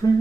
तुम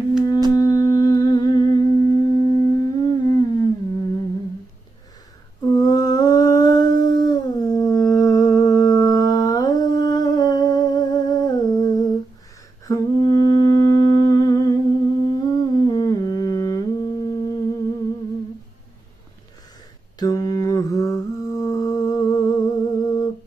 हो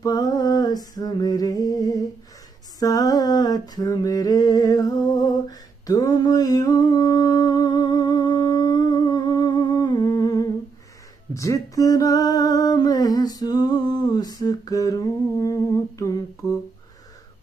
पास मेरे साथ मेरे हो तुम यूँ जितना महसूस करूँ तुमको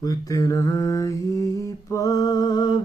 उतना ही पा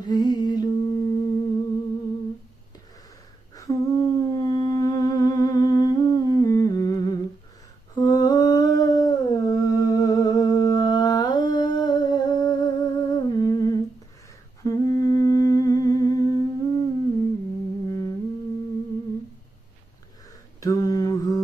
भी तुम हो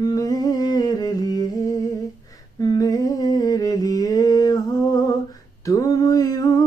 मेरे लिए मेरे लिए हो तुम यूँ।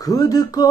खुद को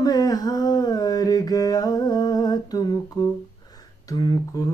मैं हार गया तुमको तुमको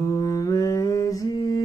मैं जीता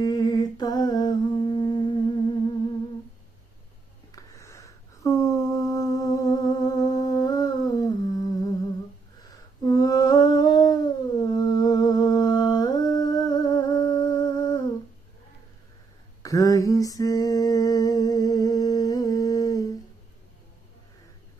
कहीं से,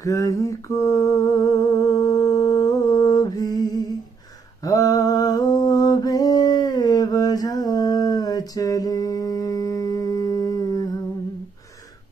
कहीं को भी आओ बेवजह चले हम।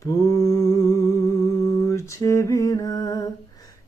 पूछे बिना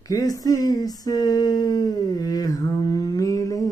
किसी से हम मिले।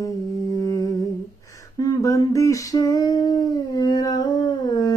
बंदिशें आ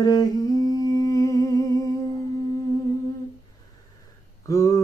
रही को